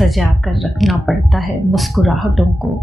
सजा कर रखना पड़ता है, मुस्कुराहटों को।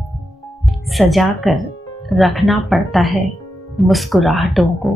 सजा कर रखना पड़ता है, मुस्कुराहटों को।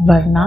वरना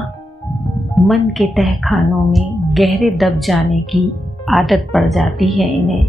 मन के तह खानों में गहरे दब जाने की आदत पड़ जाती है इन्हें।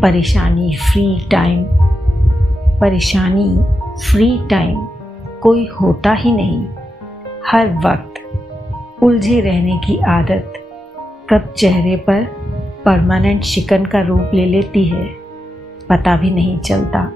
परेशानी फ्री टाइम परेशानी फ्री टाइम कोई होता ही नहीं। हर वक्त उलझे रहने की आदत, कब चेहरे पर परमानेंट शिकन का रूप ले लेती है। पता भी नहीं चलता।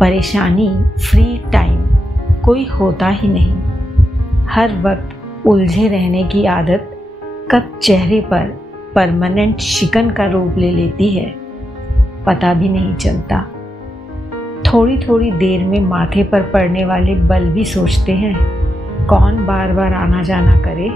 परेशानी फ्री टाइम कोई होता ही नहीं। हर वक्त उलझे रहने की आदत कब चेहरे पर परमानेंट शिकन का रूप ले लेती है, पता भी नहीं चलता। थोड़ी थोड़ी देर में माथे पर पड़ने वाले बल भी सोचते हैं, कौन बार बार आना जाना करे,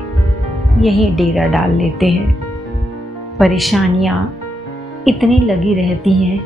यहीं डेरा डाल लेते हैं। परेशानियाँ इतनी लगी रहती हैं,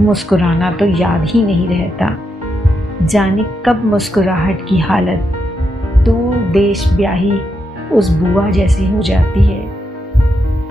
मुस्कुराना तो याद ही नहीं रहता। जाने कब मुस्कुराहट की हालत दूर देश ब्याही उस बुआ जैसी हो जाती है,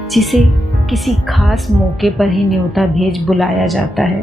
जिसे किसी खास मौके पर ही न्योता भेज बुलाया जाता है।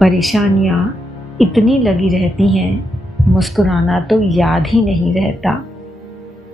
परेशानियाँ इतनी लगी रहती हैं, मुस्कुराना तो याद ही नहीं रहता।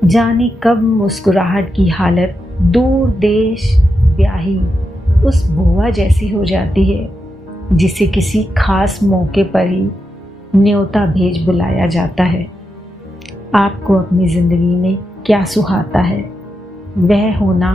जाने कब मुस्कुराहट की हालत दूर देश ब्याही उस बुआ जैसी हो जाती है, जिसे किसी खास मौके पर ही न्योता भेज बुलाया जाता है। आपको अपनी ज़िंदगी में क्या सुहाता है? वह होना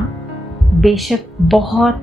बेशक बहुत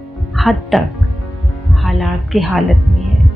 हद तक हालात के हालत में है,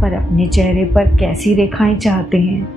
पर अपने चेहरे पर कैसी रेखाएँ चाहते हैं?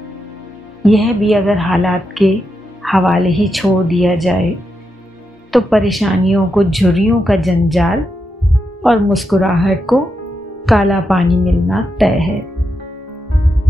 यह भी अगर हालात के हवाले ही छोड़ दिया जाए तो परेशानियों को झुरियों का जंजाल और मुस्कुराहट को काला पानी मिलना तय है।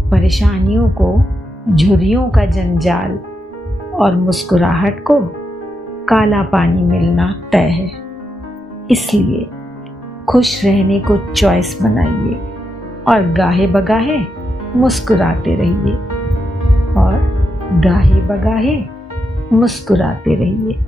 परेशानियों को झुरियों का जंजाल और मुस्कुराहट को काला पानी मिलना तय है। इसलिए खुश रहने को चॉइस बनाइए और गाहे बगाहे मुस्कुराते रहिए और गाहे बगाहे मुस्कुराते रहिए।